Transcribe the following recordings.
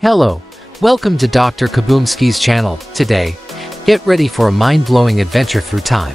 Hello, welcome to Dr. Kaboomski's channel. Today, get ready for a mind-blowing adventure through time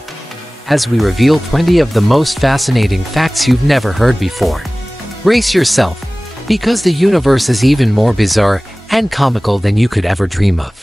as we reveal 20 of the most fascinating facts you've never heard before. Brace yourself, because the universe is even more bizarre and comical than you could ever dream of.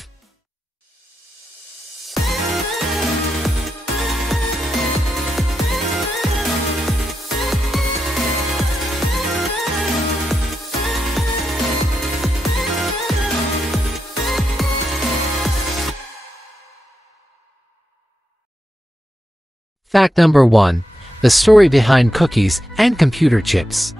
Fact number 1. The story behind cookies and computer chips.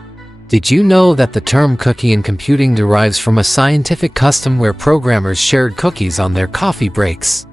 Did you know that the term cookie in computing derives from a scientific custom where programmers shared cookies on their coffee breaks?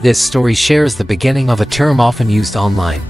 This story shares the beginning of a term often used online.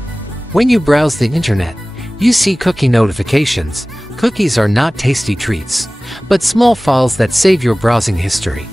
When you browse the internet, you see cookie notifications. Cookies are not tasty treats, but small files that save your browsing history.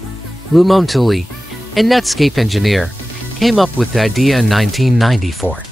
Lou Montulli, a Netscape engineer, came up with the idea in 1994.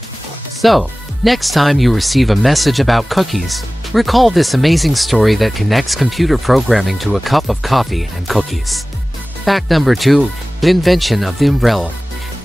So, next time you receive a message about cookies, recall this amazing story that connects computer programming to a cup of coffee and cookies. Fact number 2. The invention of the umbrella.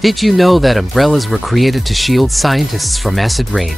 Did you know that umbrellas were created to shield scientists from acid rain?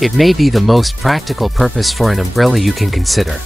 It may be the most practical purpose for an umbrella you can consider.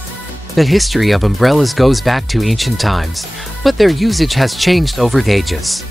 The history of umbrellas goes back to ancient times, but their usage has changed over the ages.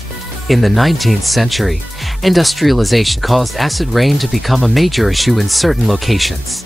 In the 19th century, industrialization caused acid rain to become a major issue in certain locations.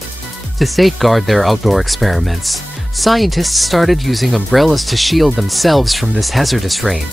To safeguard their outdoor experiments, scientists started using umbrellas to shield themselves from this hazardous rain.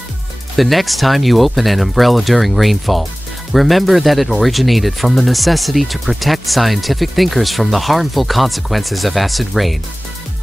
The next time you open an umbrella during rainfall, remember that it originated from the necessity to protect scientific thinkers from the harmful consequences of acid rain.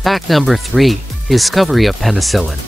Fact number 3. Discovery of penicillin.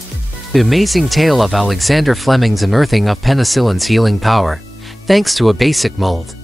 The amazing tale of Alexander Fleming's unearthing of penicillin's healing power thanks to a basic mold.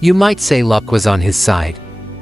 You might say luck was on his side.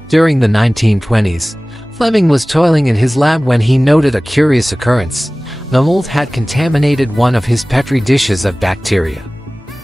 During the 1920s, Fleming was toiling in his lab when he noted a curious occurrence. The mold had contaminated one of his petri dishes of bacteria.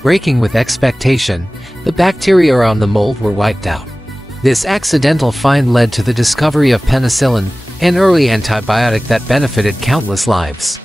Breaking with expectation, the bacteria around the mold were wiped out. This accidental find led to the discovery of penicillin, an early antibiotic that benefited countless lives.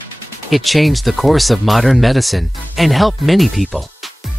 It changed the course of modern medicine and helped many people.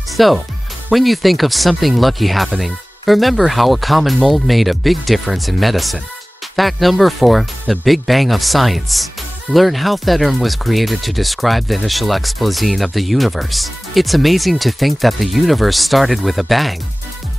So, when you think of something lucky happening, remember how a common mold made a big difference in medicine. Fact number 4. The Big Bang of Science. Learn how the term was created to describe the initial explosion of the universe. It's amazing to think that the universe started with a bang.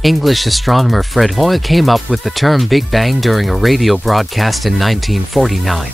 English astronomer Fred Hoyle came up with the term Big Bang during a radio broadcast in 1949.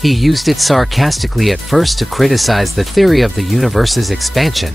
He used it sarcastically at first to criticize the theory of the universe's expansion,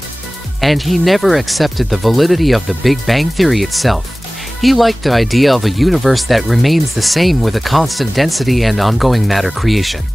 and he never accepted the validity of the Big Bang Theory itself. He liked the idea of a universe that remains the same with a constant density and ongoing matter creation.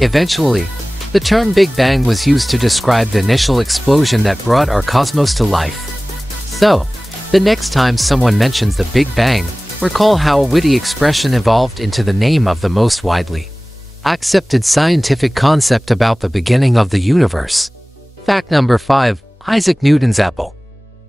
Eventually, the term Big Bang was used to describe the initial explosion that brought our cosmos to life. So, the next time someone mentions the Big Bang, recall how a witty expression evolved into the name of the most widely accepted scientific concept about the beginning of the universe. Fact number 5. Isaac Newton's apple.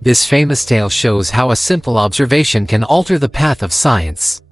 This famous tale shows how a simple observation can alter the path of science.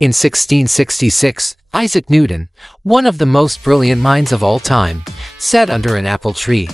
In 1666, Isaac Newton, one of the most brilliant minds of all time, sat under an apple tree.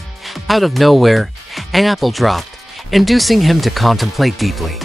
Out of nowhere, an apple dropped, inducing him to contemplate deeply.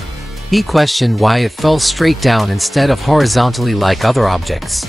He questioned why it fell straight down instead of horizontally like other objects.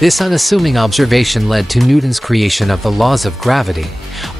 This unassuming observation led to Newton's creation of the laws of gravity,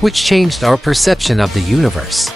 which changed our perception of the universe.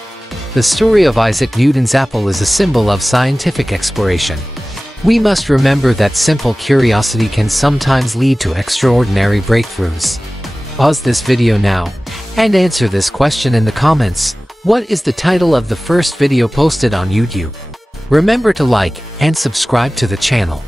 The story of Isaac Newton's apple is a symbol of scientific exploration. We must remember that simple curiosity can sometimes lead to extraordinary breakthroughs. Pause this video now and answer this question in the comments. What is the title of the first video posted on YouTube? Remember to like and subscribe to the channel.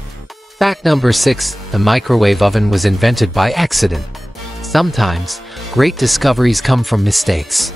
Fact number 6. The microwave oven was invented by accident. Sometimes, great discoveries come from mistakes.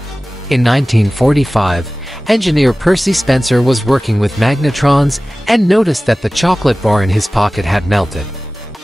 In 1945, engineer Percy Spencer was working with magnetrons and noticed that the chocolate bar in his pocket had melted.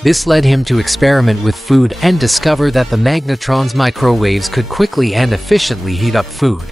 This led him to experiment with food and discover that the magnetron's microwaves could quickly and efficiently heat up food.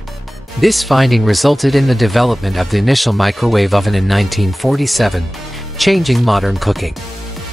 This finding resulted in the development of the initial microwave oven in 1947, changing modern cooking.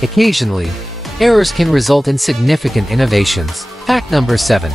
Occasionally, errors can result in significant innovations. Fact number 7.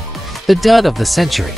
the dud of the century.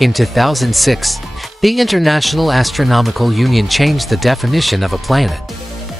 In 2006, the International Astronomical Union changed the definition of a planet.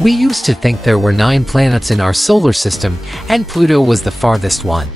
We used to think there were nine planets in our solar system, and Pluto was the farthest one.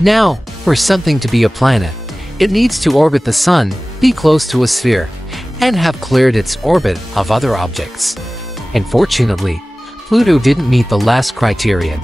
Now, for something to be a planet, it needs to orbit the Sun, be close to a sphere, and have cleared its orbit of other objects. Unfortunately, Pluto didn't meet the last criterion.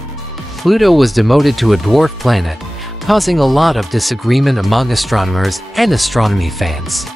Pluto was demoted to a dwarf planet, causing a lot of disagreement among astronomers and astronomy fans.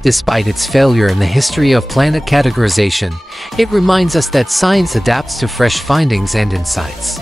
Despite its failure in the history of planet categorization, it reminds us that science adapts to fresh findings and insights.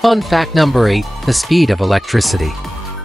Fun fact number 8. The speed of electricity.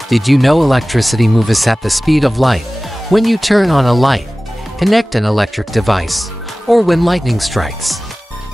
Did you know electricity moves at the speed of light? When you turn on a light, connect an electric device, or when lightning strikes.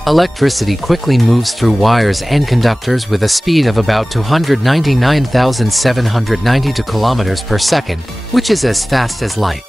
Electricity quickly moves through wires and conductors with a speed of about 299,792 kilometers per second, which is as fast as light.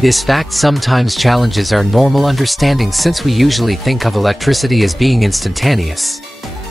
This fact sometimes challenges our normal understanding since we usually think of electricity as being instantaneous.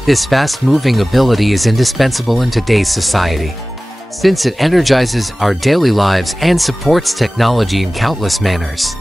This fast-moving ability is indispensable in today's society, since it energizes our daily lives and supports technology in countless manners.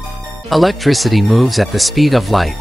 Electricity moves at the speed of light,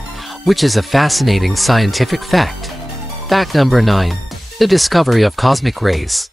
which is a fascinating scientific fact. Fact number 9. The discovery of cosmic rays.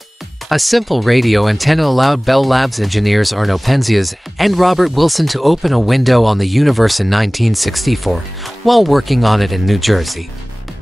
A simple radio antenna allowed Bell Labs engineers Arno Penzias and Robert Wilson to open a window on the universe in 1964 while working on it in New Jersey.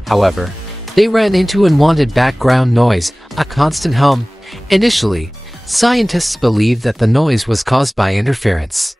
However, they ran into unwanted background noise, a constant hum. Initially, scientists believed that the noise was caused by interference.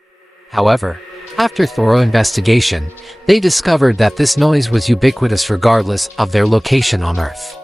However, after thorough investigation, they discovered that this noise was ubiquitous regardless of their location on Earth.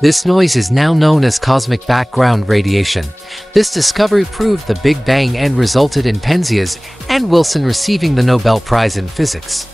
This noise is now known as cosmic background radiation. This discovery proved the Big Bang and resulted in Penzias and Wilson receiving the Nobel Prize in Physics.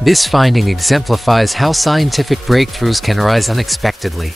This finding exemplifies how scientific breakthroughs can arise unexpectedly.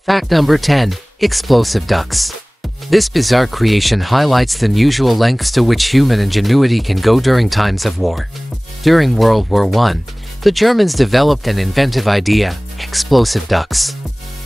Fact number 10. Explosive ducks. This bizarre creation highlights the unusual lengths to which human ingenuity can go during times of war. During World War I, the Germans developed an inventive idea, explosive ducks.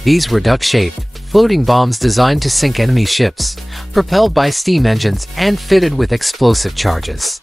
These were duck-shaped, floating bombs designed to sink enemy ships, propelled by steam engines and fitted with explosive charges.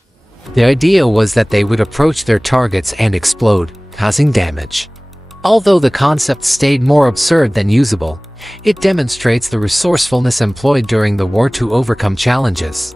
The idea was that they would approach their targets and explode, causing damage. Although the concept stayed more absurd than usable, it demonstrates the resourcefulness employed during the war to overcome challenges.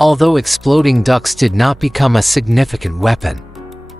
Although exploding ducks did not become a significant weapon,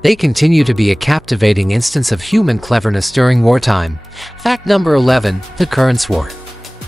they continue to be a captivating instance of human cleverness during wartime. Fact number 11. The Currents War.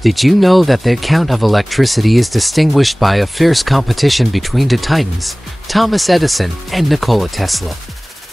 Did you know that the account of electricity is distinguished by a fierce competition between the titans, Thomas Edison and Nikola Tesla?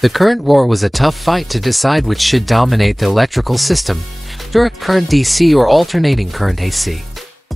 The current war was a tough fight to decide which should dominate the electrical system, direct current DC or alternating current AC.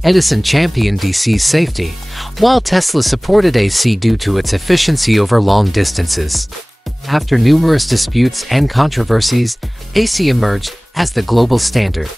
Edison championed DC safety, while Tesla supported AC due to its efficiency over long distances. After numerous disputes and controversies, AC emerged as the global standard.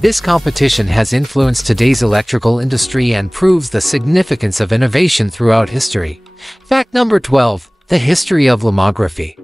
This competition has influenced today's electrical industry and proves the significance of innovation throughout history. Fact number 12. The History of Lomography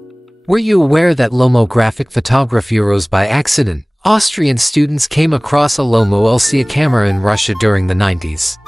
were you aware that lomographic photography arose by accident? Austrian students came across a Lomo LCA camera in Russia during the 90s.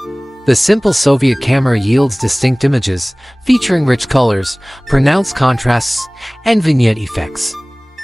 The simple Soviet camera yields distinct images, featuring rich colors, pronounced contrasts, and vignette effects.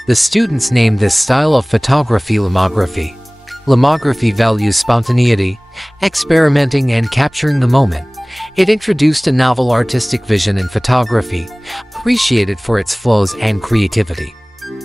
The students named this style of photography lomography. Lomography values spontaneity, experimenting and capturing the moment. It introduced a novel artistic vision in photography, appreciated for its flows and creativity.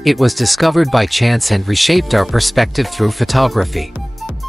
It was discovered by chance and reshaped our perspective through photography.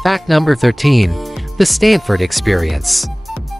Fact number 13. The Stanford Experience.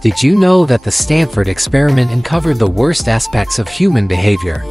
Did you know that the Stanford experiment uncovered the worst aspects of human behavior?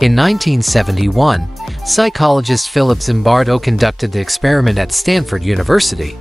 In 1971, psychologist Philip Zimbardo conducted the experiment at Stanford University,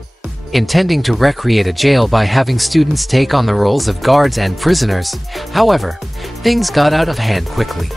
intending to recreate a jail by having students take on the roles of guards and prisoners. However, Things got out of hand quickly.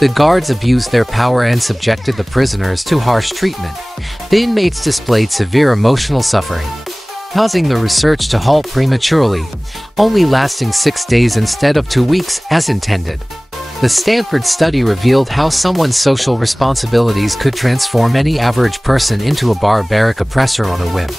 The guards abused their power and subjected the prisoners to harsh treatment. The inmates displayed severe emotional suffering, causing the research to halt prematurely, only lasting six days instead of two weeks as intended. The Stanford study revealed how someone's social responsibilities could transform any average person into a barbaric oppressor on a whim.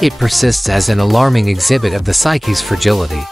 It persists as an alarming exhibit of the psyche's fragility.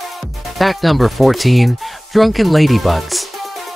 Fact number 14. Drunken Ladybugs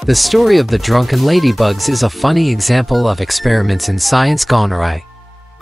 The story of the drunken ladybugs is a funny example of experiments in science gone awry.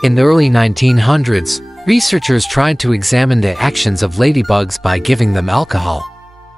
In the early 1900s, researchers tried to examine the actions of ladybugs by giving them alcohol.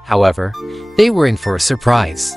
However, they were in for a surprise.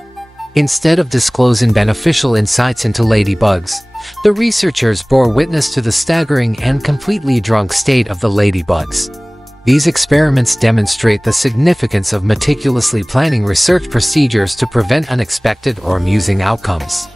Instead of disclosing beneficial insights into ladybugs, the researchers bore witness to the staggering and completely drunk state of the ladybugs. These experiments demonstrate the significance of meticulously planning research procedures to prevent unexpected or amusing outcomes.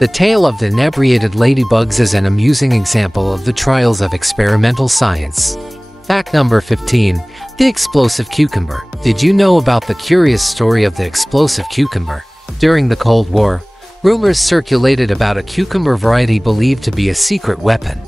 The tale of the inebriated ladybugs is an amusing example of the trials of experimental science. Fact number 15. The explosive cucumber. Did you know about the curious story of the explosive cucumber? During the Cold War, rumors circulated about a cucumber variety believed to be a secret weapon.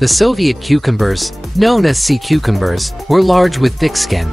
The Soviet cucumbers, known as sea cucumbers, were large with thick skin.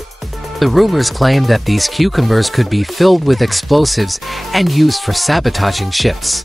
The rumors claimed that these cucumbers could be filled with explosives and used for sabotaging ships.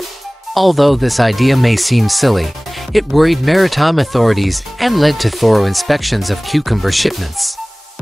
Although this idea may seem silly, it worried maritime authorities and led to thorough inspections of cucumber shipments.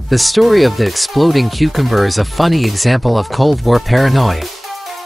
The story of the exploding cucumber is a funny example of Cold War paranoia,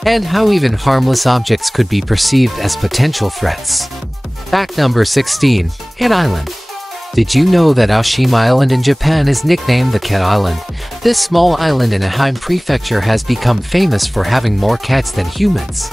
and how even harmless objects could be perceived as potential threats. Fact number 16. Cat Island Did you know that Aoshima Island in Japan is nicknamed the Cat Island? This small island in Ehime Prefecture has become famous for having more cats than humans.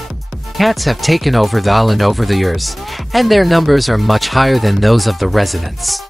Cats have taken over the island over the years, and their numbers are much higher than those of the residents.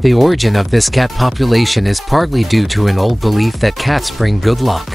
The origin of this cat population is partly due to an old belief that cats bring good luck.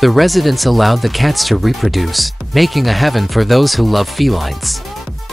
The residents allowed the cats to reproduce, making a heaven for those who love felines.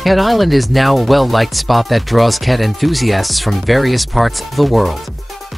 Cat Island is now a well-liked spot that draws cat enthusiasts from various parts of the world.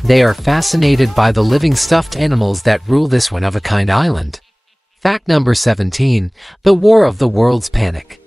They are fascinated by the living stuffed animals that rule this one-of-a-kind island. Fact number 17. The War of the Worlds Panic.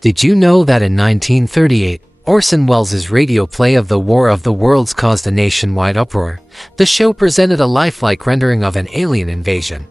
Did you know that in 1938, Orson Welles' radio play of The War of the Worlds caused a nationwide uproar? The show presented a lifelike rendering of an alien invasion.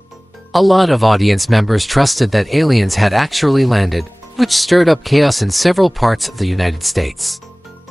A lot of audience members trusted that aliens had actually landed, which stirred up chaos in several parts of the United States.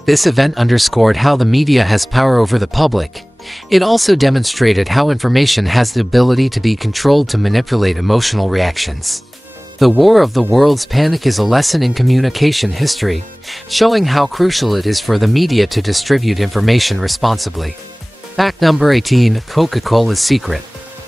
This event underscored how the media has power over the public, it also demonstrated how information has the ability to be controlled to manipulate emotional reactions. The War of the Worlds Panic is a lesson in communication history, showing how crucial it is for the media to distribute information responsibly. Fact number 18. Coca-Cola's Secret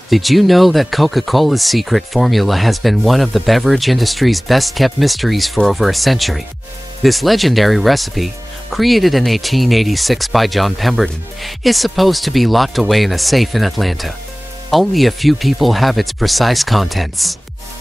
Did you know that Coca-Cola's secret formula has been one of the beverage industry's best-kept mysteries for over a century? This legendary recipe, created in 1886 by John Pemberton, is supposed to be locked away in a safe in Atlanta. Only a few people have its precise contents.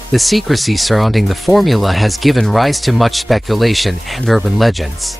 The secrecy surrounding the formula has given rise to much speculation and urban legends.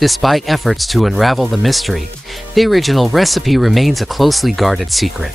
Despite efforts to unravel the mystery, the original recipe remains a closely guarded secret.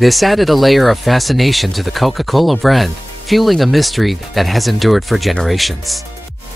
This added a layer of fascination to the Coca-Cola brand, fueling a mystery that has endured for generations.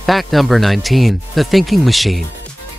Fact number 19. The Thinking Machine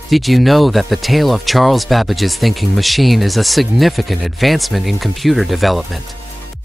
did you know that the tale of Charles Babbage's thinking machine is a significant advancement in computer development?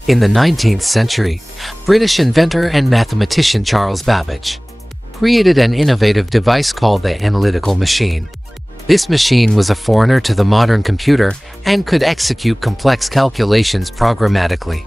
In the 19th century, British inventor and mathematician Charles Babbage created an innovative device called the analytical machine. This machine was a foreigner to the modern computer and could execute complex calculations programmatically.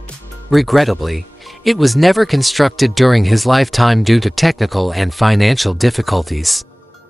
Regrettably, it was never constructed during his lifetime due to technical and financial difficulties.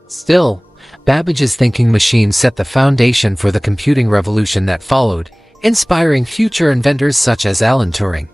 Still, Babbage's thinking machine set the foundation for the computing revolution that followed, inspiring future inventors such as Alan Turing.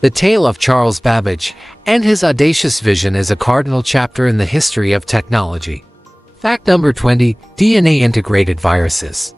The tale of Charles Babbage and his audacious vision is a cardinal chapter in the history of technology. Fact number 20. DNA-integrated viruses.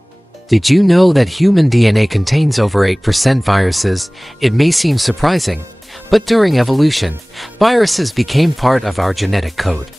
Did you know that human DNA contains over 8% viruses? It may seem surprising, but during evolution, viruses became part of our genetic code.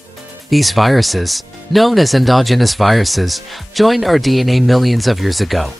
These viruses, known as endogenous viruses, joined our DNA millions of years ago.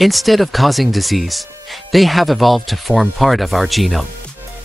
Instead of causing disease, they have evolved to form part of our genome.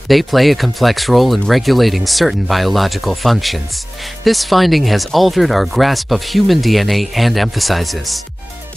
They play a complex role in regulating certain biological functions. This finding has altered our grasp of human DNA and emphasizes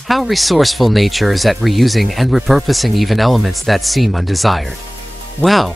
how resourceful nature is at reusing and repurposing even elements that seem undesired. Wow!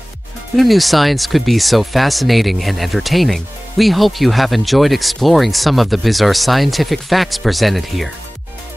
Who knew science could be so fascinating and entertaining? We hope you have enjoyed exploring some of the bizarre scientific facts presented here.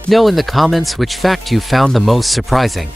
Know in the comments which fact you found the most surprising.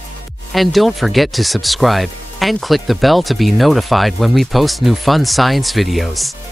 And don't forget to subscribe and click the bell to be notified when we post new fun science videos.